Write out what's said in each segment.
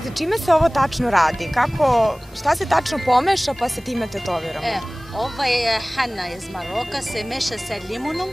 kažete čime se ovo tačno radi? Kako, šta se tačno pomeša pa se time tetoviramo? E, ovaj je hana iz Maroka, se meša sa limunom,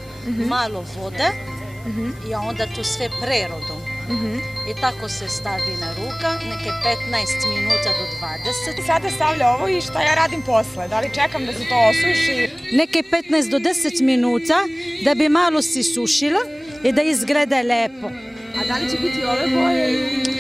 malo vode i onda tu sve prerodom. I tako se stavi na ruka, neke 15 minuta do 20. Sada stavlja ovo i šta ja radim posle? Da li čekam da se to osuši? Neke 15 do 10 minuta da bi malo si sušila i da izgleda lepo. A da li će biti ove boje?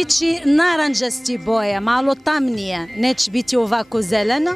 Biće naranđasti boja, malo tamnije. Neće biti ovako zeleno,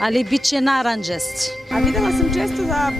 ali bit će naranđasti. A videla sam često da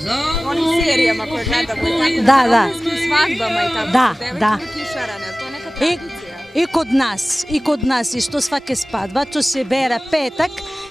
uh, onim serijama koje gledamo Da, da. albanskim svadbama i tako Da, da. kišarane, to je neka tradicija. I kod nas, i kod nas, isto svake spadba, to se bere petak,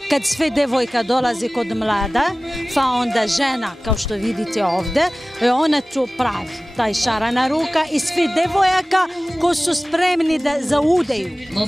kad sve devojka dolazi kod mlada, pa onda žena, kao što vidite ovde, i ona to pravi, taj šarana ruka i svi devojaka ko su spremni da zaudeju. Dakle,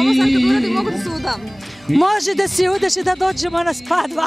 ovo sad kad uradim mogu da se udam. Može da se udeš i da dođemo na spadba.